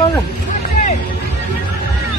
¿Dónde,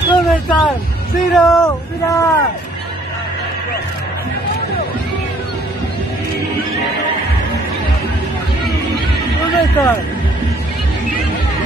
¿Dónde están? ¡Ciro! ¡Mirá! ¿Dónde están?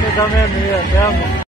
Yo también, mi vida, te amo.